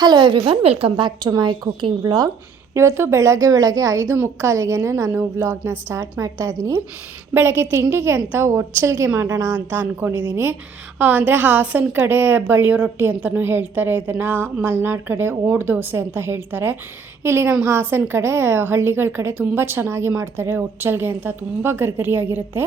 hello everyone welcome back to my cooking blog ಇವತ್ತು ಬೆಳಗ್ಗೆ ಬೆಳಗ್ಗೆ ಐದು ಮುಕ್ಕಾಲಿಗೆ ನಾನು ವ್ಲಾಗ್ನ ಸ್ಟಾರ್ಟ್ ಮಾಡ್ತಾ ಇದ್ದೀನಿ. ಬೆಳಗ್ಗೆ ತಿಂಡಿಗೆ ಅಂತ ಒಚ್ಚಲ್ಗೆ ಮಾಡೋಣ ಅಂತ ಅಂದ್ಕೊಂಡಿದ್ದೀನಿ ಅಂದರೆ ಹಾಸನ ಕಡೆ ಬಳಿಯೋ ರೊಟ್ಟಿ ಅಂತಲೂ ಹೇಳ್ತಾರೆ, ಇದನ್ನು ಮಲೆನಾಡು ಕಡೆ ಓಡ್ ದೋಸೆ ಅಂತ ಹೇಳ್ತಾರೆ. ಇಲ್ಲಿ ನಮ್ಮ ಹಾಸನ ಕಡೆ, ಹಳ್ಳಿಗಳ ಕಡೆ ತುಂಬ ಚೆನ್ನಾಗಿ ಮಾಡ್ತಾರೆ ಒಚ್ಚಲ್ಗೆ ಅಂತ, ತುಂಬ ಗರ್ಗರಿಯಾಗಿರುತ್ತೆ.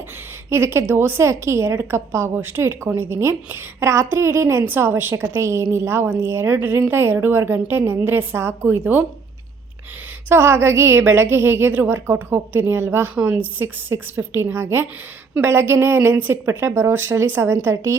ಇದಕ್ಕೆ ದೋಸೆ ಅಕ್ಕಿ ಎರಡು ಕಪ್ ಆಗೋಷ್ಟು ಇಟ್ಕೊಂಡಿದ್ದೀನಿ. ರಾತ್ರಿ ಇಡೀ ನೆನೆಸೋ ಅವಶ್ಯಕತೆ ಏನಿಲ್ಲ, ಒಂದು ಎರಡರಿಂದ ಎರಡೂವರೆ ಗಂಟೆ ನೆಂದರೆ ಸಾಕು ಇದು. ಸೊ ಹಾಗಾಗಿ ಬೆಳಗ್ಗೆ ಹೇಗಿದ್ರೂ ವರ್ಕೌಟ್ಗೆ ಹೋಗ್ತೀನಿ ಅಲ್ವಾ? ಒಂದು ಸಿಕ್ಸ್ ಸಿಕ್ಸ್ ಫಿಫ್ಟೀನ್ ಹಾಗೆ. ಬೆಳಗ್ಗೆನೇ ನೆನೆಸಿಟ್ಬಿಟ್ರೆ ಬರೋ ಅಷ್ಟರಲ್ಲಿ ಸೆವೆನ್ ತರ್ಟಿ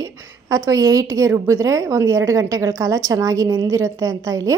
ಅಥವಾ ಏಯ್ಟ್ಗೆ ರುಬ್ಬಿದ್ರೆ ಒಂದು ಎರಡು ಗಂಟೆಗಳ ಕಾಲ ಚೆನ್ನಾಗಿ ನೆಂದಿರುತ್ತೆ ಅಂತ ಇಲ್ಲಿ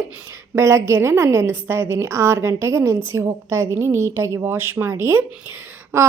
ಬೆಳಗ್ಗೆನೇ ನಾನು ನೆನೆಸ್ತಾ ಇದ್ದೀನಿ. ಆರು ಗಂಟೆಗೆ ನೆನೆಸಿ ಹೋಗ್ತಾ ಇದ್ದೀನಿ, ನೀಟಾಗಿ ವಾಶ್ ಮಾಡಿ.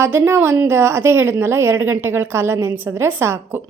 ಅದನ್ನು ಒಂದು, ಅದೇ ಹೇಳಿದ್ನಲ್ಲ, ಎರಡು ಗಂಟೆಗಳ ಕಾಲ ನೆನೆಸಿದ್ರೆ ಸಾಕು.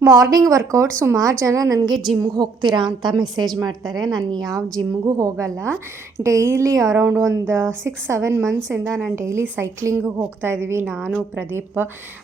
ಮಾರ್ನಿಂಗ್ ವರ್ಕೌಟ್ ಸುಮಾರು ಜನ ನನಗೆ ಜಿಮ್ಗೆ ಹೋಗ್ತೀರಾ ಅಂತ ಮೆಸೇಜ್ ಮಾಡ್ತಾರೆ. ನಾನು ಯಾವ ಜಿಮ್ಗೂ ಹೋಗಲ್ಲ. ಡೈಲಿ ಅರೌಂಡ್ ಒಂದು ಸಿಕ್ಸ್ ಸೆವೆನ್ ಮಂತ್ಸಿಂದ ನಾನು ಡೈಲಿ ಸೈಕ್ಲಿಂಗಿಗೆ ಹೋಗ್ತಾ ಇದ್ದೀವಿ ನಾನು, ಪ್ರದೀಪ್,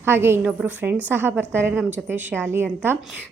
ಹಾಗೆ ಇನ್ನೊಬ್ಬರು ಫ್ರೆಂಡ್ಸ್ ಸಹ ಬರ್ತಾರೆ ನಮ್ಮ ಜೊತೆ ಶ್ಯಾಲಿ ಅಂತ.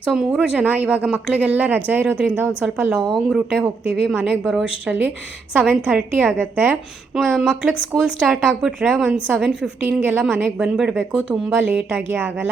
ಸೊ ಮೂರು ಜನ ಇವಾಗ ಮಕ್ಕಳಿಗೆಲ್ಲ ರಜೆ ಇರೋದ್ರಿಂದ ಒಂದು ಸ್ವಲ್ಪ ಲಾಂಗ್ ರೂಟೇ ಹೋಗ್ತೀವಿ. ಮನೆಗೆ ಬರೋ ಅಷ್ಟರಲ್ಲಿ ಸೆವೆನ್ ಥರ್ಟಿ ಆಗುತ್ತೆ ಮಕ್ಳಿಗೆ ಸ್ಕೂಲ್ ಸ್ಟಾರ್ಟ್ ಆಗಿಬಿಟ್ರೆ ಒಂದು ಸೆವೆನ್ ಫಿಫ್ಟೀನ್ಗೆಲ್ಲ ಮನೆಗೆ ಬಂದುಬಿಡಬೇಕು. ತುಂಬ ಲೇಟಾಗಿ ಆಗಲ್ಲ.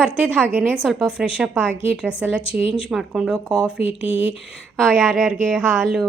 ಬರ್ತಿದ್ದ ಹಾಗೆಯೇ ಸ್ವಲ್ಪ ಫ್ರೆಶ್ ಅಪ್ ಆಗಿ ಡ್ರೆಸ್ ಎಲ್ಲ ಚೇಂಜ್ ಮಾಡಿಕೊಂಡು ಕಾಫಿ, ಟೀ ಯಾರ್ಯಾರಿಗೆ ಹಾಲು,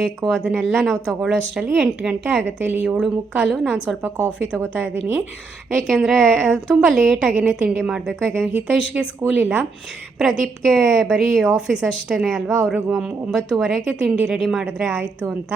ಬೇಕು ಅದನ್ನೆಲ್ಲ ನಾವು ತೊಗೊಳ್ಳೋ ಅಷ್ಟರಲ್ಲಿ ಎಂಟು ಗಂಟೆ ಆಗುತ್ತೆ. ಇಲ್ಲಿ ಏಳು ಮುಕ್ಕಾಲು ನಾನು ಸ್ವಲ್ಪ ಕಾಫಿ ತೊಗೋತಾ ಇದ್ದೀನಿ. ಏಕೆಂದರೆ ತುಂಬ ಲೇಟಾಗೇ ತಿಂಡಿ ಮಾಡಬೇಕು. ಯಾಕೆಂದರೆ ಹಿತೈಷ್ಗೆ ಸ್ಕೂಲ್ ಇಲ್ಲ. ಪ್ರದೀಪ್ಗೆ ಬರೀ ಆಫೀಸ್ ಅಷ್ಟೇ ಅಲ್ವಾ? ಅವ್ರಿಗೆ ಒಂಬತ್ತುವರೆಗೆ ತಿಂಡಿ ರೆಡಿ ಮಾಡಿದ್ರೆ ಆಯಿತು ಅಂತ.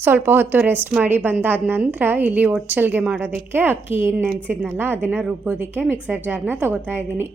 ಸ್ವಲ್ಪ ಹೊತ್ತು ರೆಸ್ಟ್ ಮಾಡಿ ಬಂದಾದ ನಂತರ ಇಲ್ಲಿ ಒಚ್ಚಲ್ಗೆ ಮಾಡೋದಕ್ಕೆ ಅಕ್ಕಿ ಏನು ನೆನೆಸಿದ್ನಲ್ಲ ಅದನ್ನು ರುಬ್ಬೋದಕ್ಕೆ ಮಿಕ್ಸರ್ ಜಾರ್ನ ತೊಗೋತಾ ಇದ್ದೀನಿ.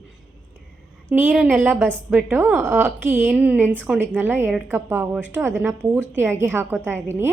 ನೀರನ್ನೆಲ್ಲ ಬಸ್ಬಿಟ್ಟು ಅಕ್ಕಿ ಏನು ನೆನೆಸ್ಕೊಂಡಿದ್ನಲ್ಲ, ಎರಡು ಕಪ್ ಆಗುವಷ್ಟು ಅದನ್ನು ಪೂರ್ತಿಯಾಗಿ ಹಾಕೋತಾ ಇದ್ದೀನಿ.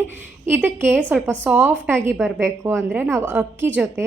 ಇದಕ್ಕೆ ಸ್ವಲ್ಪ ಸಾಫ್ಟಾಗಿ ಬರಬೇಕು ಅಂದರೆ ನಾವು ಅಕ್ಕಿ ಜೊತೆ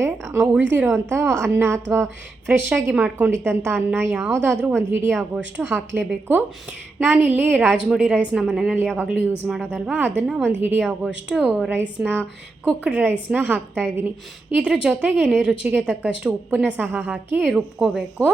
ಉಳಿದಿರೋ ಅಂಥ ಅನ್ನ ಅಥವಾ ಫ್ರೆಶ್ ಆಗಿ ಮಾಡ್ಕೊಂಡಿದ್ದಂಥ ಅನ್ನ ಯಾವುದಾದ್ರೂ ಒಂದು ಹಿಡಿ ಆಗುವಷ್ಟು ಹಾಕಲೇಬೇಕು. ನಾನಿಲ್ಲಿ ರಾಜ್ಮುಡಿ ರೈಸ್ ನಮ್ಮ ಮನೆಯಲ್ಲಿ ಯಾವಾಗಲೂ ಯೂಸ್ ಮಾಡೋದಲ್ವ, ಅದನ್ನು ಒಂದು ಹಿಡಿ ಆಗುವಷ್ಟು ರೈಸ್ನ ಕುಕ್ಡ್ ರೈಸ್ನ ಹಾಕ್ತಾಯಿದ್ದೀನಿ ಇದ್ರ ಜೊತೆಗೇ ರುಚಿಗೆ ತಕ್ಕಷ್ಟು ಉಪ್ಪನ್ನ ಸಹ ಹಾಕಿ ರುಬ್ಕೋಬೇಕು.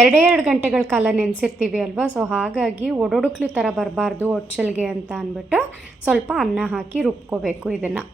ಎರಡೇ ಎರಡು ಗಂಟೆಗಳ ಕಾಲ ನೆನೆಸಿರ್ತೀವಿ ಅಲ್ವಾ? ಸೊ ಹಾಗಾಗಿ ಒಡೊಡುಕ್ಲು ಥರ ಬರಬಾರ್ದು ಒಚ್ಚಲ್ಗೆ ಅಂತ ಅಂದ್ಬಿಟ್ಟು ಸ್ವಲ್ಪ ಅನ್ನ ಹಾಕಿ ರುಬ್ಕೋಬೇಕು ಇದನ್ನು.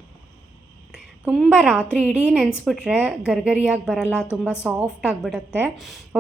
ತುಂಬ ರಾತ್ರಿ ಇಡೀ ನೆನೆಸ್ಬಿಟ್ರೆ ಗರ್ಗರಿಯಾಗಿ ಬರಲ್ಲ, ತುಂಬ ಸಾಫ್ಟ್ ಆಗಿಬಿಡುತ್ತೆ.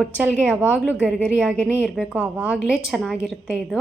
ಒಚ್ಚಲ್ಗೆ ಯಾವಾಗಲೂ ಗರ್ಗರಿಯಾಗೇ ಇರಬೇಕು ಆವಾಗಲೇ ಚೆನ್ನಾಗಿರುತ್ತೆ ಇದು.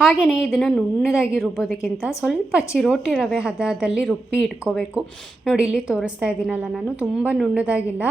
ಹಾಗೆಯೇ ಇದನ್ನು ನುಣ್ಣದಾಗಿ ರುಬ್ಬೋದಕ್ಕಿಂತ ಸ್ವಲ್ಪ ಚಿರೋಟಿ ರವೆ ಹದದಲ್ಲಿ ರುಬ್ಬಿ ಇಟ್ಕೋಬೇಕು. ನೋಡಿ, ಇಲ್ಲಿ ತೋರಿಸ್ತಾ ಇದ್ದೀನಲ್ಲ ನಾನು. ತುಂಬ ನುಣ್ಣದಾಗಿಲ್ಲ.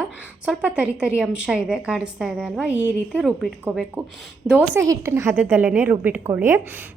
ಸ್ವಲ್ಪ ತರಿ ತರಿ ಅಂಶ ಇದೆ, ಕಾಣಿಸ್ತಾ ಇದೆ ಅಲ್ವಾ? ಈ ರೀತಿ ರುಬ್ಬಿಟ್ಕೋಬೇಕು. ದೋಸೆ ಹಿಟ್ಟಿನ ಹದದಲ್ಲೇ ರುಬ್ಬಿಟ್ಕೊಳ್ಳಿ.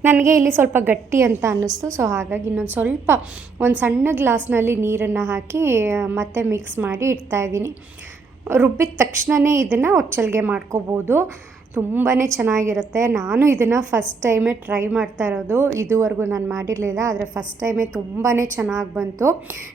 ನನಗೆ ಇಲ್ಲಿ ಸ್ವಲ್ಪ ಗಟ್ಟಿ ಅಂತ ಅನ್ನಿಸ್ತು, ಸೊ ಹಾಗಾಗಿ ಇನ್ನೊಂದು ಸ್ವಲ್ಪ, ಒಂದು ಸಣ್ಣ ಗ್ಲಾಸ್ನಲ್ಲಿ ನೀರನ್ನು ಹಾಕಿ ಮತ್ತೆ ಮಿಕ್ಸ್ ಮಾಡಿ ಇಡ್ತಾಯಿದ್ದೀನಿ ರುಬ್ಬಿದ ತಕ್ಷಣವೇ ಇದನ್ನು ಒಚ್ಚಲ್ಗೆ ಮಾಡ್ಕೋಬೋದು. ತುಂಬಾ ಚೆನ್ನಾಗಿರುತ್ತೆ. ನಾನು ಇದನ್ನು ಫಸ್ಟ್ ಟೈಮೇ ಟ್ರೈ ಮಾಡ್ತಾ ಇರೋದು. ಇದುವರೆಗೂ ನಾನು ಮಾಡಿರಲಿಲ್ಲ. ಆದರೆ ಫಸ್ಟ್ ಟೈಮೇ ತುಂಬಾ ಚೆನ್ನಾಗಿ ಬಂತು.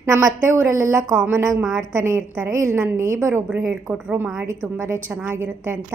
ನಮ್ಮ ಅತ್ತೆ ಊರಲ್ಲೆಲ್ಲ ಕಾಮನಾಗಿ ಮಾಡ್ತಾನೆ ಇರ್ತಾರೆ. ಇಲ್ಲಿ ನನ್ನ ನೇಬರ್ ಒಬ್ಬರು ಹೇಳ್ಕೊಟ್ರು ಮಾಡಿ ತುಂಬಾ ಚೆನ್ನಾಗಿರುತ್ತೆ ಅಂತ.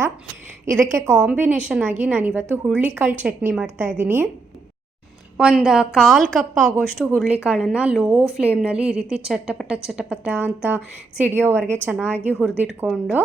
ಇದಕ್ಕೆ ಕಾಂಬಿನೇಷನ್ ಆಗಿ ನಾನು ಇವತ್ತು ಹುಳ್ಳಿಕಾಳು ಚಟ್ನಿ ಮಾಡ್ತಾ ಇದ್ದೀನಿ. ಒಂದು ಕಾಲು ಕಪ್ ಆಗೋಷ್ಟು ಹುರುಳಿಕಾಳನ್ನು ಲೋ ಫ್ಲೇಮ್ನಲ್ಲಿ ಈ ರೀತಿ ಚಟಪಟ ಚಟಪಟ ಅಂತ ಸಿಡಿಯೋವರೆಗೆ ಚೆನ್ನಾಗಿ ಹುರಿದಿಟ್ಕೊಂಡು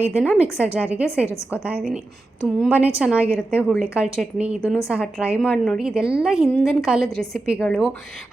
ಇದನ್ನು ಮಿಕ್ಸರ್ ಜಾರಿಗೆ ಸೇರಿಸ್ಕೊತಾ ಇದ್ದೀನಿ ತುಂಬಾ ಚೆನ್ನಾಗಿರುತ್ತೆ ಹುಳ್ಳಿಕಾಳು ಚಟ್ನಿ. ಇದನ್ನು ಸಹ ಟ್ರೈ ಮಾಡಿ ನೋಡಿ. ಇದೆಲ್ಲ ಹಿಂದಿನ ಕಾಲದ ರೆಸಿಪಿಗಳು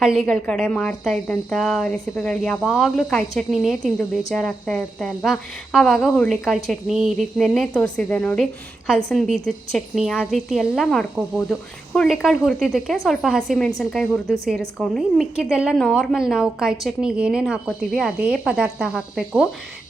ಹಳ್ಳಿಗಳ ಕಡೆ ಮಾಡ್ತಾ ಇದ್ದಂಥ ರೆಸಿಪಿಗಳಿಗೆ ಯಾವಾಗಲೂ ಕಾಯಿ ಚಟ್ನಿನೇ ತಿಂದು ಬೇಜಾರಾಗ್ತಾ ಇರುತ್ತೆ ಅಲ್ವಾ? ಆವಾಗ ಹುಳ್ಳಿಕಾಳು ಚಟ್ನಿ ಈ ರೀತಿ ನೆನ್ನೆ ತೋರಿಸಿದೆ ನೋಡಿ. ಹಲಸಿನ ಬೀಜದ ಚಟ್ನಿ, ಆ ರೀತಿ ಎಲ್ಲ ಮಾಡ್ಕೋಬೋದು. ಹುಳ್ಳಿಕಾಳು ಹುರಿದಿದ್ದಕ್ಕೆ ಸ್ವಲ್ಪ ಹಸಿಮೆಣಸಿನ್ಕಾಯಿ ಹುರಿದು ಸೇರಿಸ್ಕೊಂಡು ಇನ್ನು ಮಿಕ್ಕಿದ್ದೆಲ್ಲ ನಾರ್ಮಲ್ ನಾವು ಕಾಯಿ ಚಟ್ನಿಗೆ ಏನೇನು ಹಾಕೋತೀವಿ ಅದೇ ಪದಾರ್ಥ ಹಾಕಬೇಕು.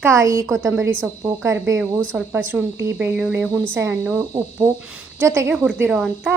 ಕಾಯಿ, ಕೊತ್ತಂಬರಿ ಸೊಪ್ಪು, ಕರಿಬೇವು, ಸ್ವಲ್ಪ ಶುಂಠಿ, ಬೆಳ್ಳುಳ್ಳಿ ಹುಣಸೆ ಹಣ್ಣು ಉಪ್ಪು ಜೊತೆಗೆ ಹುರಿದಿರೋ ಅಂಥ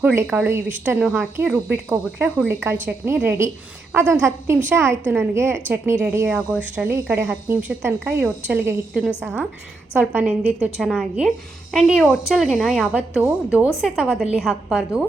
ಹುರುಳಿಕಾಳು ಇವಿಷ್ಟನ್ನು ಹಾಕಿ ರುಬ್ಬಿಟ್ಕೊಬಿಟ್ರೆ ಹುರುಳಿಕಾಳು ಚಟ್ನಿ ರೆಡಿ. ಅದೊಂದು ಹತ್ತು ನಿಮಿಷ ಆಯಿತು ನನಗೆ ಚಟ್ನಿ ರೆಡಿ ಆಗೋ ಅಷ್ಟರಲ್ಲಿ ಈ ಕಡೆ ಹತ್ತು ನಿಮಿಷದ ತನಕ ಈ ಒಚ್ಚಲಿಗೆ ಹಿಟ್ಟನ್ನು ಸಹ ಸ್ವಲ್ಪ ನೆಂದಿತ್ತು ಚೆನ್ನಾಗಿ. ಆ್ಯಂಡ್ ಈ ಒಚ್ಚಲ್ಗೆನ ಯಾವತ್ತೂ ದೋಸೆ ತವದಲ್ಲಿ ಹಾಕಬಾರ್ದು.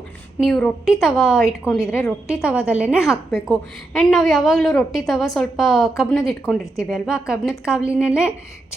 ನೀವು ರೊಟ್ಟಿ ತವ ಇಟ್ಕೊಂಡಿದ್ರೆ ರೊಟ್ಟಿ ತವಾದಲ್ಲೇ ಹಾಕಬೇಕು. ಆ್ಯಂಡ್ ನಾವು ಯಾವಾಗಲೂ ರೊಟ್ಟಿ ತವ ಸ್ವಲ್ಪ ಕಬ್ಬಿಣದ ಇಟ್ಕೊಂಡಿರ್ತೀವಿ ಅಲ್ವಾ? ಕಬ್ಬಿಣದ ಕಾವಲಿನಲ್ಲೇ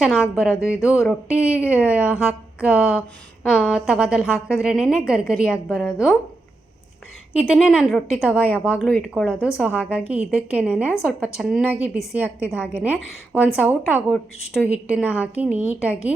ಚೆನ್ನಾಗಿ ಬರೋದು ಇದು. ರೊಟ್ಟಿ ಹಾಕ ತವಾದಲ್ಲಿ ಹಾಕಿದ್ರೇನೆ ಗರ್ಗರಿಯಾಗಿ ಬರೋದು. ಇದನ್ನೇ ನಾನು ರೊಟ್ಟಿ ತವ ಯಾವಾಗಲೂ ಇಟ್ಕೊಳ್ಳೋದು. ಸೊ ಹಾಗಾಗಿ ಇದಕ್ಕೇನೆ ಸ್ವಲ್ಪ ಚೆನ್ನಾಗಿ ಬಿಸಿ ಆಗ್ತಿದ್ದ ಹಾಗೆಯೇ ಒಂದು ಸೌಟ್ ಆಗೋಷ್ಟು ಹಿಟ್ಟನ್ನು ಹಾಕಿ ನೀಟಾಗಿ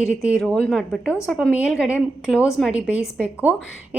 ಈ ರೀತಿ ರೋಲ್ ಮಾಡಿಬಿಟ್ಟು ಸ್ವಲ್ಪ ಮೇಲ್ಗಡೆ ಕ್ಲೋಸ್ ಮಾಡಿ ಬೇಯಿಸ್ಬೇಕು.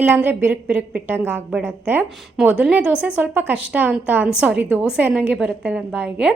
ಇಲ್ಲಾಂದರೆ ಬಿರುಕ್ ಬಿರುಕ್ ಬಿಟ್ಟಂಗೆ ಆಗಿಬಿಡತ್ತೆ. ಮೊದಲನೇ ದೋಸೆ ಸ್ವಲ್ಪ ಕಷ್ಟ ಅಂತ ಅನ್ ಸಾರಿ ದೋಸೆ ಅನ್ನೋಂಗೆ ಬರುತ್ತೆ ನನ್ನ ಬಾಯಿಗೆ.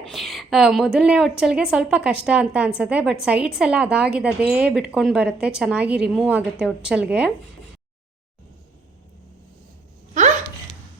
ಮೊದಲನೇ ಹೊಚ್ಚಲ್ಗೆ ಸ್ವಲ್ಪ ಕಷ್ಟ ಅಂತ ಅನಿಸುತ್ತೆ ಬಟ್ ಸೈಡ್ಸ್ ಎಲ್ಲ ಅದಾಗಿದ್ದು ಅದೇ ಬಿಟ್ಕೊಂಡು ಬರುತ್ತೆ. ಚೆನ್ನಾಗಿ ರಿಮೂವ್ ಆಗುತ್ತೆ ಹೊಚ್ಚಲ್ಗೆ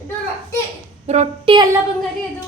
ಇದು ರೊಟ್ಟಿ ಅಲ್ಲ ಬಂಗಾರಿ ಅದು?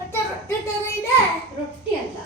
ಮತ್ತೆ ರೊಟ್ಟಿ ತರ ಇದೆ? ರೊಟ್ಟಿ ಅಲ್ಲ.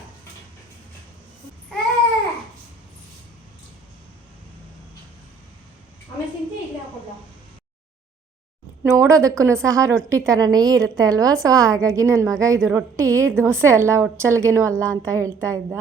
ಆಮೇಲೆ ತಿಂತಿ ಇಲ್ಲೇ ಹಾಕೋಲ್ಲ ನೋಡೋದಕ್ಕೂ ಸಹ ರೊಟ್ಟಿ ಥರನೇ ಇರುತ್ತೆ ಅಲ್ವಾ? ಸೊ ಹಾಗಾಗಿ ನನ್ನ ಮಗ ಇದು ರೊಟ್ಟಿ, ದೋಸೆ ಅಲ್ಲ ಒಚ್ಚಲ್ಗೇನೂ ಅಲ್ಲ ಅಂತ ಹೇಳ್ತಾ ಇದ್ದ.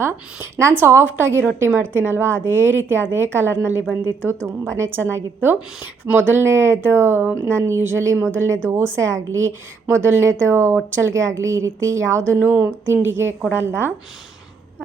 ನಾನು ಸಾಫ್ಟಾಗಿ ರೊಟ್ಟಿ ಮಾಡ್ತೀನಲ್ವ? ಅದೇ ರೀತಿ ಅದೇ ಕಲರ್ನಲ್ಲಿ ಬಂದಿತ್ತು ತುಂಬಾ ಚೆನ್ನಾಗಿತ್ತು. ಮೊದಲನೇದು, ನಾನು ಯೂಶ್ವಲಿ ಮೊದಲನೇ ದೋಸೆ ಆಗಲಿ, ಮೊದಲನೇದು ಒಚ್ಚಲ್ಗೆ ಆಗಲಿ ಈ ರೀತಿ ಯಾವುದನ್ನು ತಿಂಡಿಗೆ ಕೊಡಲ್ಲ.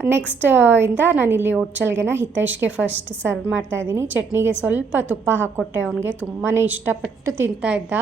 ನೆಕ್ಸ್ಟ್ ಇಂದ ನಾನಿಲ್ಲಿ ಒಟ್ಚಲ್ಗೆನ ಹಿತೈಷ್ಗೆ ಫಸ್ಟ್ ಸರ್ವ್ ಮಾಡ್ತಾ ಇದ್ದೀನಿ. ಚಟ್ನಿಗೆ ಸ್ವಲ್ಪ ತುಪ್ಪ ಹಾಕ್ಕೊಟ್ಟೆ ಅವನಿಗೆ. ತುಂಬಾ ಇಷ್ಟಪಟ್ಟು ತಿಂತಾ ಇದ್ದ.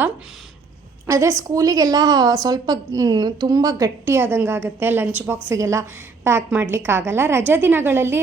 ಆದರೆ ಸ್ಕೂಲಿಗೆಲ್ಲ ಸ್ವಲ್ಪ ತುಂಬ ಗಟ್ಟಿ ಆದಂಗೆ ಆಗುತ್ತೆ. ಲಂಚ್ ಬಾಕ್ಸಿಗೆಲ್ಲ ಪ್ಯಾಕ್ ಮಾಡಲಿಕ್ಕಾಗಲ್ಲ ರಜಾ ದಿನಗಳಲ್ಲಿ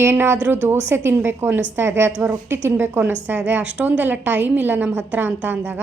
ಏನಾದರೂ ದೋಸೆ ತಿನ್ನಬೇಕು ಅನ್ನಿಸ್ತಾ ಇದೆ ಅಥವಾ ರೊಟ್ಟಿ ತಿನ್ನಬೇಕು ಅನ್ನಿಸ್ತಾ ಇದೆ, ಅಷ್ಟೊಂದೆಲ್ಲ ಟೈಮ್ ಇಲ್ಲ ನಮ್ಮ ಹತ್ರ ಅಂತ ಅಂದಾಗ,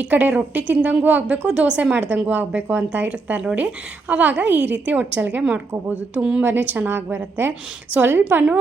ಈ ಕಡೆ ರೊಟ್ಟಿ ತಿಂದಂಗೂ ಆಗಬೇಕು, ದೋಸೆ ಮಾಡ್ದಂಗೂ ಆಗಬೇಕು ಅಂತ ಇರುತ್ತೆ ನೋಡಿ. ಆವಾಗ ಈ ರೀತಿ ಒಚ್ಚಲ್ಗೆ ಮಾಡ್ಕೋಬೋದು. ತುಂಬಾ ಚೆನ್ನಾಗಿ ಬರುತ್ತೆ. ಸ್ವಲ್ಪನೂ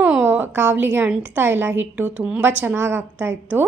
ಕಾವಲಿಗೆ ಅಂಟ್ತಾ ಇಲ್ಲ ಹಿಟ್ಟು, ತುಂಬ ಚೆನ್ನಾಗಿ ಆಗ್ತಾ ಇತ್ತು.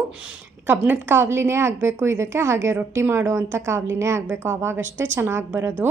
ಕಬ್ಬಿಣದ ಕಾವಲಿನೇ ಆಗಬೇಕು ಇದಕ್ಕೆ, ಹಾಗೆ ರೊಟ್ಟಿ ಮಾಡುವಂಥ ಕಾವಲಿನೇ ಆಗಬೇಕು. ಆವಾಗಷ್ಟೇ ಚೆನ್ನಾಗಿ ಬರೋದು.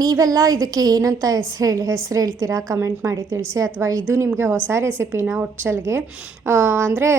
ನೀವೆಲ್ಲ ಇದಕ್ಕೆ ಏನಂತ ಹೆಸ್ರು ಹೇಳಿ, ಹೆಸ್ರು ಹೇಳ್ತೀರಾ? ಕಮೆಂಟ್ ಮಾಡಿ ತಿಳಿಸಿ. ಅಥವಾ ಇದು ನಿಮಗೆ ಹೊಸ ರೆಸಿಪಿನ ಒಚ್ಚಲ್ಗೆ ಅಂದರೆ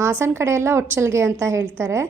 ಹಾಸನ ಕಡೆಯೆಲ್ಲ ಒಚ್ಚಲ್ಗೆ ಅಂತ ಹೇಳ್ತಾರೆ.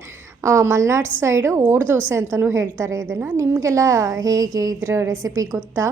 ಮಲೆನಾಡು ಸೈಡು ಓಡ್ ದೋಸೆ ಅಂತಲೂ ಹೇಳ್ತಾರೆ ಇದನ್ನು. ನಿಮಗೆಲ್ಲ ಹೇಗೆ ಇದ್ರ ರೆಸಿಪಿ ಗೊತ್ತಾ?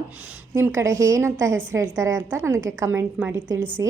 ನಿಮ್ಮ ಕಡೆ ಏನಂತ ಹೆಸ್ರು ಹೇಳ್ತಾರೆ ಅಂತ ನನಗೆ ಕಮೆಂಟ್ ಮಾಡಿ ತಿಳಿಸಿ.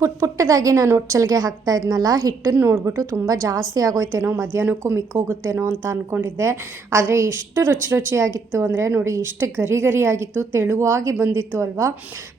ಪುಟ್ ಪುಟ್ಟದಾಗಿ ನಾನು ಒಚ್ಚಲ್ಗೆ ಹಾಕ್ತಾ ಇದ್ನಲ್ಲ, ಹಿಟ್ಟನ್ನು ನೋಡ್ಬಿಟ್ಟು ತುಂಬ ಜಾಸ್ತಿ ಆಗೋಯ್ತೇನೋ, ಮಧ್ಯಾಹ್ನಕ್ಕೂ ಮಿಕ್ಕೋಗುತ್ತೇನೋ ಅಂತ ಅಂದ್ಕೊಂಡಿದ್ದೆ ಆದರೆ ಎಷ್ಟು ರುಚಿ ರುಚಿಯಾಗಿತ್ತು ಅಂದರೆ ನೋಡಿ ಎಷ್ಟು ಗರಿ ಗರಿಯಾಗಿತ್ತು ತೆಳುವಾಗಿ ಬಂದಿತ್ತು ಅಲ್ವಾ?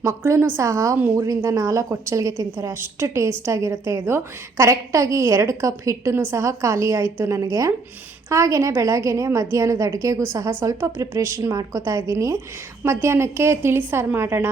ಮಕ್ಕಳೂ ಸಹ ಮೂರರಿಂದ ನಾಲ್ಕು ಒಚ್ಚಲ್ಗೆ ತಿಂತಾರೆ. ಅಷ್ಟು ಟೇಸ್ಟಾಗಿರುತ್ತೆ ಇದು. ಕರೆಕ್ಟಾಗಿ ಎರಡು ಕಪ್ ಹಿಟ್ಟನ್ನು ಸಹ ಖಾಲಿ ಆಯಿತು ನನಗೆ. ಹಾಗೆಯೇ ಬೆಳಗ್ಗೆನೆ ಮಧ್ಯಾಹ್ನದ ಅಡುಗೆಗೂ ಸಹ ಸ್ವಲ್ಪ ಪ್ರಿಪ್ರೇಷನ್ ಮಾಡ್ಕೋತಾ ಇದ್ದೀನಿ. ಮಧ್ಯಾಹ್ನಕ್ಕೆ ತಿಳಿಸಾರು ಮಾಡೋಣ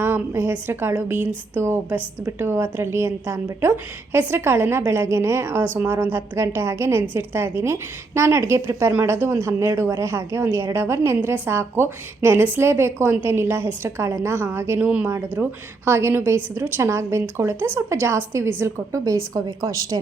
ಹೆಸರುಕಾಳು ಬೀನ್ಸ್ದು ಬಸ್ಬಿಟ್ಟು ಅದರಲ್ಲಿ ಅಂತ ಅಂದ್ಬಿಟ್ಟು ಹೆಸರು ಕಾಳನ್ನು ಬೆಳಗ್ಗೆನೆ ಸುಮಾರು ಒಂದು ಹತ್ತು ಗಂಟೆ ಹಾಗೆ ನೆನೆಸಿಡ್ತಾ ಇದ್ದೀನಿ. ನಾನು ಅಡುಗೆ ಪ್ರಿಪೇರ್ ಮಾಡೋದು ಒಂದು ಹನ್ನೆರಡೂವರೆ ಹಾಗೆ, ಒಂದು ಎರಡು ಅವರ್ ನೆಂದರೆ ಸಾಕು. ನೆನೆಸಲೇಬೇಕು ಅಂತೇನಿಲ್ಲ ಹೆಸರು ಕಾಳನ್ನು, ಹಾಗೇನೂ ಮಾಡಿದ್ರು, ಹಾಗೇನೂ ಬೇಯಿಸಿದ್ರು ಚೆನ್ನಾಗಿ ಬೆಂದ್ಕೊಳ್ಳುತ್ತೆ. ಸ್ವಲ್ಪ ಜಾಸ್ತಿ ವಿಸಿಲ್ ಕೊಟ್ಟು ಬೇಯಿಸ್ಕೋಬೇಕು ಅಷ್ಟೇ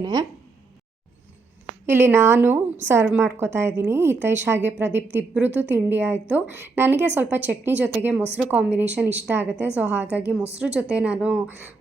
ಇಲ್ಲಿ ನಾನು ಸರ್ವ್ ಮಾಡ್ಕೋತಾ ಇದ್ದೀನಿ. ಹಿತೈಷ್ ಹಾಗೆ ಪ್ರದೀಪ್ ಇಬ್ಬರದ್ದು ತಿಂಡಿ ಆಯಿತು. ನನಗೆ ಸ್ವಲ್ಪ ಚಟ್ನಿ ಜೊತೆಗೆ ಮೊಸರು ಕಾಂಬಿನೇಷನ್ ಇಷ್ಟ ಆಗುತ್ತೆ. ಸೊ ಹಾಗಾಗಿ ಮೊಸರು ಜೊತೆ ನಾನು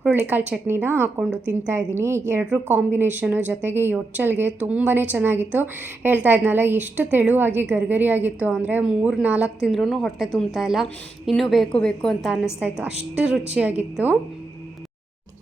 ಹುರುಳಿಕಾಳು ಚಟ್ನಿನ ಹಾಕ್ಕೊಂಡು ತಿಂತಾ ಇದ್ದೀನಿ. ಎರಡರ ಕಾಂಬಿನೇಷನು ಜೊತೆಗೆ ಈ ಒಚ್ಚಲ್ಗೆ ತುಂಬಾ ಚೆನ್ನಾಗಿತ್ತು. ಹೇಳ್ತಾ ಇದ್ನಲ್ಲ, ಎಷ್ಟು ತೆಳುವಾಗಿ ಗರ್ಗರಿಯಾಗಿತ್ತು ಅಂದರೆ ಮೂರು ನಾಲ್ಕು ತಿಂದ್ರೂ ಹೊಟ್ಟೆ ತುಂಬ್ತಾ ಇಲ್ಲ. ಇನ್ನೂ ಬೇಕು ಬೇಕು ಅಂತ ಅನ್ನಿಸ್ತಾ ಇತ್ತು. ಅಷ್ಟು ರುಚಿಯಾಗಿತ್ತು.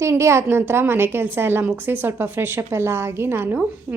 ತಿಂಡಿ ಆದ ನಂತರ ಮನೆ ಕೆಲಸ ಎಲ್ಲ ಮುಗಿಸಿ ಸ್ವಲ್ಪ ಫ್ರೆಶ್ ಅಪ್ ಎಲ್ಲ ಆಗಿ ನಾನು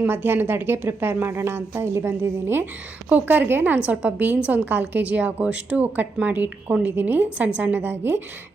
ಮಧ್ಯಾಹ್ನದ ಅಡುಗೆ ಪ್ರಿಪೇರ್ ಮಾಡೋಣ ಅಂತ ಇಲ್ಲಿ ಬಂದಿದ್ದೀನಿ. ಕುಕ್ಕರ್ಗೆ ನಾನು ಸ್ವಲ್ಪ ಬೀನ್ಸ್ ಒಂದು ಕಾಲು ಕೆ ಜಿ ಆಗೋಷ್ಟು ಕಟ್ ಮಾಡಿ ಇಟ್ಕೊಂಡಿದ್ದೀನಿ ಸಣ್ಣ ಸಣ್ಣದಾಗಿ.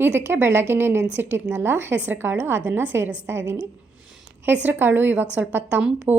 ಇದಕ್ಕೆ ಬೆಳಗ್ಗೆನೇ ನೆನೆಸಿಟ್ಟಿದ್ನಲ್ಲ ಹೆಸರು ಕಾಳು ಅದನ್ನು ಸೇರಿಸ್ತಾ ಇದ್ದೀನಿ. ಹೆಸರು ಕಾಳು ಇವಾಗ ಸ್ವಲ್ಪ ತಂಪು,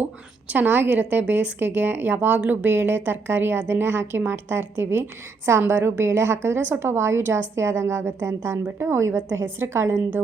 ಚೆನ್ನಾಗಿರುತ್ತೆ ಬೇಸಿಗೆಗೆ. ಯಾವಾಗಲೂ ಬೇಳೆ, ತರಕಾರಿ ಅದನ್ನೇ ಹಾಕಿ ಮಾಡ್ತಾ ಇರ್ತೀವಿ. ಸಾಂಬಾರು, ಬೇಳೆ ಹಾಕಿದ್ರೆ ಸ್ವಲ್ಪ ವಾಯು ಜಾಸ್ತಿ ಆದಂಗೆ ಆಗುತ್ತೆ ಅಂತ ಅಂದ್ಬಿಟ್ಟು ಇವತ್ತು ಹೆಸರು ಕಾಳಂದು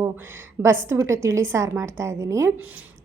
ಬಸ್ದುಬಿಟ್ಟು ತಿಳಿ ಸಾರು ಮಾಡ್ತಾಯಿದ್ದೀನಿ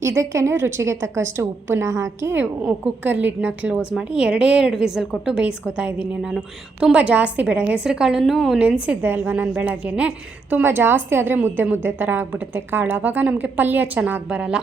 ಇದಕ್ಕೇ ರುಚಿಗೆ ತಕ್ಕಷ್ಟು ಉಪ್ಪನ್ನ ಹಾಕಿ ಕುಕ್ಕರ್ ಲಿಡ್ನ ಕ್ಲೋಸ್ ಮಾಡಿ ಎರಡೇ ಎರಡು ವಿಸಲ್ ಕೊಟ್ಟು ಬೇಯಿಸ್ಕೊತಾ ಇದ್ದೀನಿ ನಾನು. ತುಂಬ ಜಾಸ್ತಿ ಬೇಡ. ಹೆಸರು ಕಾಳನ್ನು ನೆನೆಸಿದ್ದೆ ಅಲ್ವಾ ನಾನು ಬೆಳಗ್ಗೆನೆ? ತುಂಬ ಜಾಸ್ತಿ ಆದರೆ ಮುದ್ದೆ ಮುದ್ದೆ ಥರ ಆಗಿಬಿಡುತ್ತೆ ಕಾಳು. ಆವಾಗ ನಮಗೆ ಪಲ್ಯ ಚೆನ್ನಾಗಿ ಬರಲ್ಲ.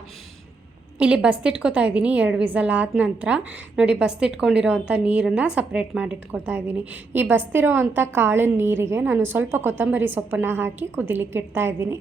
ಇಲ್ಲಿ ಬಸ್ತಿಟ್ಕೊತಾ ಇದ್ದೀನಿ ಎರಡು ವಿಸಲ್ ಆದ ನಂತರ. ನೋಡಿ, ಬಸ್ತಿಟ್ಕೊಂಡಿರೋ ಅಂಥ ನೀರನ್ನು ಸಪ್ರೇಟ್ ಮಾಡಿಟ್ಕೊತಾ ಇದ್ದೀನಿ. ಈ ಬಸ್ತಿರೋ ಅಂಥ ಕಾಳಿನ ನೀರಿಗೆ ನಾನು ಸ್ವಲ್ಪ ಕೊತ್ತಂಬರಿ ಸೊಪ್ಪನ್ನು ಹಾಕಿ ಕುದಿಲಿಕ್ಕೆ ಇಡ್ತಾ ಇದ್ದೀನಿ.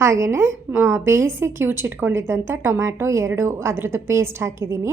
ಹಾಗೆಯೇ ಬೇಯಿಸಿ ಕ್ಯೂಚಿಟ್ಕೊಂಡಿದ್ದಂಥ ಟೊಮ್ಯಾಟೊ ಎರಡು ಅದರದ್ದು ಪೇಸ್ಟ್ ಹಾಕಿದ್ದೀನಿ.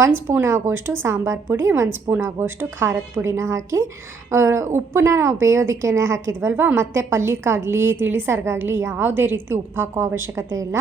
ಒಂದು ಸ್ಪೂನ್ ಆಗೋಷ್ಟು ಸಾಂಬಾರು ಪುಡಿ, ಒಂದು ಸ್ಪೂನ್ ಆಗೋಷ್ಟು ಖಾರದ ಪುಡಿನ ಹಾಕಿ ಉಪ್ಪನ್ನ ನಾವು ಬೇಯೋದಕ್ಕೇ ಹಾಕಿದ್ವಲ್ವ? ಮತ್ತು ಪಲ್ಯಕ್ಕಾಗಲಿ ತಿಳಿಸಾರ್ಗಾಗಲಿ, ಯಾವುದೇ ರೀತಿ ಉಪ್ಪು ಹಾಕೋ ಅವಶ್ಯಕತೆ ಇಲ್ಲ.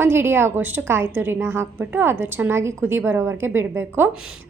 ಒಂದು ಹಿಡಿ ಆಗೋಷ್ಟು ಕಾಯಿ ತುರಿನ ಹಾಕ್ಬಿಟ್ಟು ಅದು ಚೆನ್ನಾಗಿ ಕುದಿ ಬರೋವರೆಗೆ ಬಿಡಬೇಕು.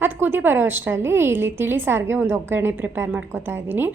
ಅದು ಕುದಿ ಬರೋ ಅಷ್ಟರಲ್ಲಿ ಇಲ್ಲಿ ತಿಳಿ ಸಾರಿಗೆ ಒಂದು ಒಗ್ಗರಣೆ ಪ್ರಿಪೇರ್ ಮಾಡ್ಕೊತಾ ಇದ್ದೀನಿ.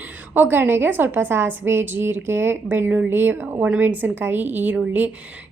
ಒಗ್ಗರಣೆಗೆ ಸ್ವಲ್ಪ ಸಾಸಿವೆ, ಜೀರಿಗೆ, ಬೆಳ್ಳುಳ್ಳಿ, ಒಣಮೆಣಸಿನ್ಕಾಯಿ ಈರುಳ್ಳಿ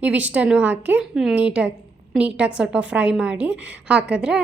ಇವಿಷ್ಟನ್ನು ಹಾಕಿ ನೀಟಾಗಿ ನೀಟಾಗಿ ಸ್ವಲ್ಪ ಫ್ರೈ ಮಾಡಿ ಹಾಕಿದ್ರೆ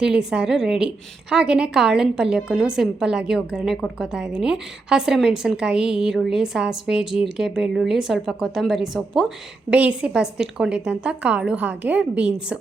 ತಿಳಿ ಸಾರು ರೆಡಿ. ಹಾಗೆಯೇ ಕಾಳಿನ ಪಲ್ಯಕ್ಕೂ ಸಿಂಪಲ್ಲಾಗಿ ಒಗ್ಗರಣೆ ಕೊಟ್ಕೋತಾ ಇದ್ದೀನಿ. ಹಸಿರು ಮೆಣಸಿನ್ಕಾಯಿ, ಈರುಳ್ಳಿ, ಸಾಸಿವೆ, ಜೀರಿಗೆ, ಬೆಳ್ಳುಳ್ಳಿ, ಸ್ವಲ್ಪ ಕೊತ್ತಂಬರಿ ಸೊಪ್ಪು, ಬೇಯಿಸಿ ಬಸ್ತಿಟ್ಕೊಂಡಿದ್ದಂಥ ಕಾಳು ಹಾಗೆ ಬೀನ್ಸು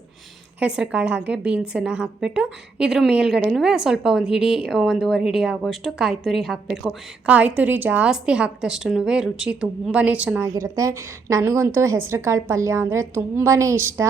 ಹೆಸರು ಕಾಳು ಹಾಗೆ ಬೀನ್ಸನ್ನು ಹಾಕಿಬಿಟ್ಟು ಇದ್ರ ಮೇಲ್ಗಡೆನೂ ಸ್ವಲ್ಪ ಒಂದು ಹಿಡಿ, ಒಂದೂವರೆ ಹಿಡಿ ಆಗೋಷ್ಟು ಕಾಯಿ ತುರಿ ಹಾಕಬೇಕು. ಕಾಯಿ ತುರಿ ಜಾಸ್ತಿ ಹಾಕಿದಷ್ಟು ರುಚಿ ತುಂಬಾ ಚೆನ್ನಾಗಿರುತ್ತೆ. ನನಗಂತೂ ಹೆಸರು ಕಾಳು ಪಲ್ಯ ಅಂದರೆ ತುಂಬಾ ಇಷ್ಟ.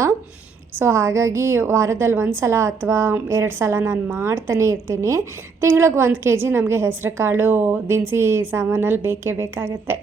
ಸೊ, ಹಾಗಾಗಿ ವಾರದಲ್ಲಿ ಒಂದು ಸಲ ಅಥವಾ ಎರಡು ಸಲ ನಾನು ಮಾಡ್ತಾನೆ ಇರ್ತೀನಿ. ತಿಂಗ್ಳಿಗೆ ಒಂದು ಕೆ ಜಿ ನಮಗೆ ಹೆಸರು ಕಾಳು, ದಿನಸಿ ಸಾಮಾನಲ್ಲಿ ಬೇಕೇ ಬೇಕಾಗುತ್ತೆ.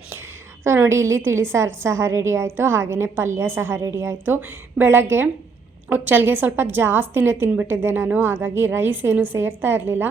ಸೊ, ನೋಡಿ, ಇಲ್ಲಿ ತಿಳಿಸಾರು ಸಹ ರೆಡಿ ಆಯಿತು, ಹಾಗೆಯೇ ಪಲ್ಯ ಸಹ ರೆಡಿ ಆಯಿತು. ಬೆಳಗ್ಗೆ ಒಚ್ಚಲ್ಗೆ ಸ್ವಲ್ಪ ಜಾಸ್ತಿನೇ ತಿನ್ಬಿಟ್ಟಿದ್ದೆ ನಾನು, ಹಾಗಾಗಿ ರೈಸ್ ಏನು ಸೇರ್ತಾ ಇರಲಿಲ್ಲ.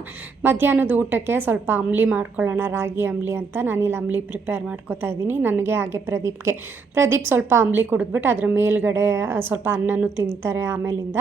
ಮಧ್ಯಾಹ್ನದ ಊಟಕ್ಕೆ ಸ್ವಲ್ಪ ಅಂಬ್ಲಿ ಮಾಡ್ಕೊಳ್ಳೋಣ, ರಾಗಿ ಅಂಬ್ಲಿ ಅಂತ ನಾನಿಲ್ಲಿ ಅಂಬ್ಲಿ ಪ್ರಿಪೇರ್ ಮಾಡ್ಕೋತಾ ಇದ್ದೀನಿ. ನನಗೆ ಹಾಗೆ ಪ್ರದೀಪ್ಗೆ. ಪ್ರದೀಪ್ ಸ್ವಲ್ಪ ಅಂಬ್ಲಿ ಕುಡಿದ್ಬಿಟ್ಟು ಅದ್ರ ಮೇಲ್ಗಡೆ ಸ್ವಲ್ಪ ಅನ್ನನೂ ತಿಂತಾರೆ ಆಮೇಲಿಂದ.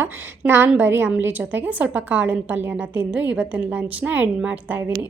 ನಾನು ಬರೀ ಅಂಬ್ಲಿ ಜೊತೆಗೆ ಸ್ವಲ್ಪ ಕಾಳಿನ ಪಲ್ಯನ ತಿಂದು ಇವತ್ತಿನ ಲಂಚ್ನ ಎಂಡ್ ಮಾಡ್ತಾ ಇದ್ದೀನಿ.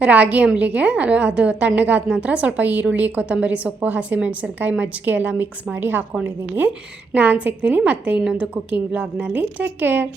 ರಾಗಿ ಅಂಬಲಿಗೆ ಅದು ತಣ್ಣಗಾದ ನಂತರ ಸ್ವಲ್ಪ ಈರುಳ್ಳಿ, ಕೊತ್ತಂಬರಿ ಸೊಪ್ಪು, ಹಸಿಮೆಣಸಿನ್ಕಾಯಿ, ಮಜ್ಜಿಗೆ ಎಲ್ಲ ಮಿಕ್ಸ್ ಮಾಡಿ ಹಾಕ್ಕೊಂಡಿದ್ದೀನಿ ನಾನು ಸಿಗ್ತೀನಿ ಮತ್ತೆ ಇನ್ನೊಂದು ಕುಕ್ಕಿಂಗ್ ವ್ಲಾಗ್ನಲ್ಲಿ ಟೇಕ್ ಕೇರ್